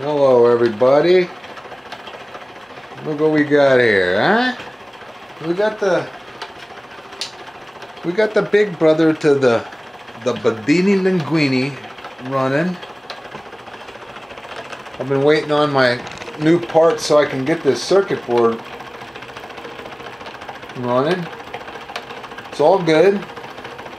Hello everybody. Look what we got here, huh? We got the we got the big brother to the the Bedini Linguini running. I've been waiting on my new part so I can get this circuit board running. It's all good.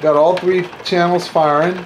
Got all three channels firing.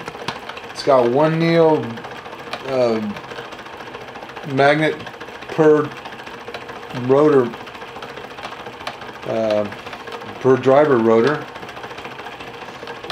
It's got one neo uh, magnet per rotor uh, per driver rotor.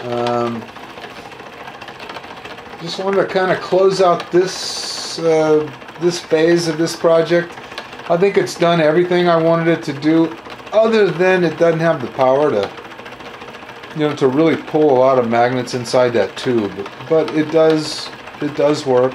Um, just wanted to kind of close out this uh, this phase of this project. I think it's done everything I wanted it to do, other than it doesn't have the power to you know to really pull a lot of magnets inside that tube. But it does it does work.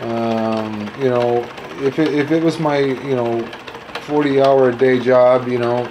Um, you know, if it, if it was my you know 40 hour a day job, you know,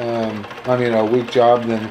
um, I mean a week job, then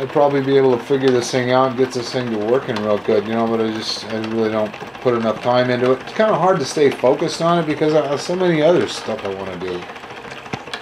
I'd probably be able to figure this thing out and get this thing to working real good, you know, but I just, I really don't put enough time into it. It's kind of hard to stay focused on it because I have so many other stuff I want to do.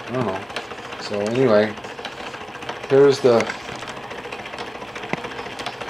I don't know. So anyway, here's the,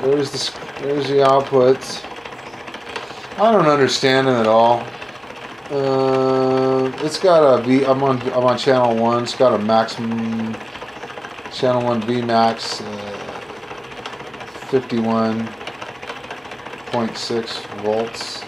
there's the, there's the outputs. I don't understand it at all. Uh, it's got a V. I'm on. I'm on channel one. It's got a maximum channel one V max, uh, 51.6 volts.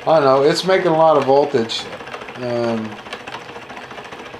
I don't know. It's making a lot of voltage. Um,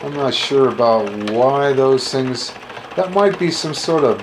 I'm not sure about why those things. That might be some sort of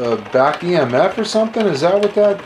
uh, back EMF or something. Is that what that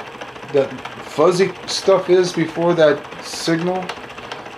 that fuzzy stuff is before that signal?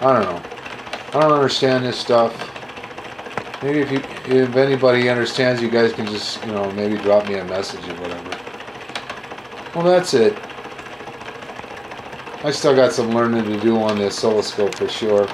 I don't know. I don't understand this stuff. Maybe if you, if anybody understands, you guys can just, you know, maybe drop me a message or whatever. Well, that's it. I still got some learning to do on this oscilloscope for sure.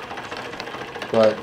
But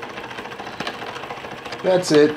that's it.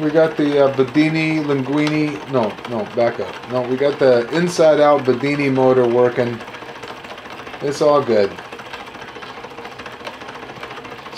We got the uh, Bedini Linguini. No, no, back up. No, we got the inside out Bedini motor working. It's all good.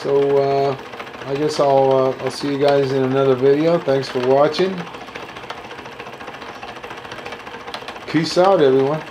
So uh, I guess I'll uh, I'll see you guys in another video. Thanks for watching. Peace out, everyone.